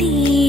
മടിയിലുറങ്ങി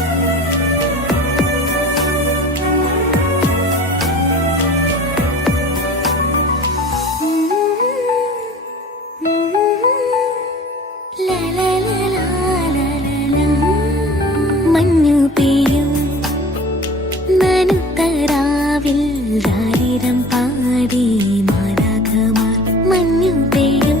നനുത്തരാവിൽ ദാരിരം പാടി മാലാഖമാർ മഞ്ഞു പെയ്യും.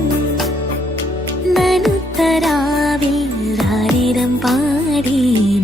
നനുത്തരാവിൽ ദാരിരം പാടി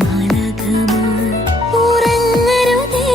മാലാഖമാർ ഉറങ്ങരുതേ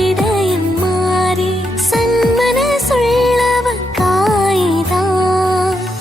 ഇടയന്മാരെ സന്മനസുള്ളവക്കായിതാ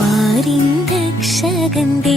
വാരിൻ രക്ഷകൻ ദേവസുതൻ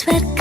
സ്വർഗ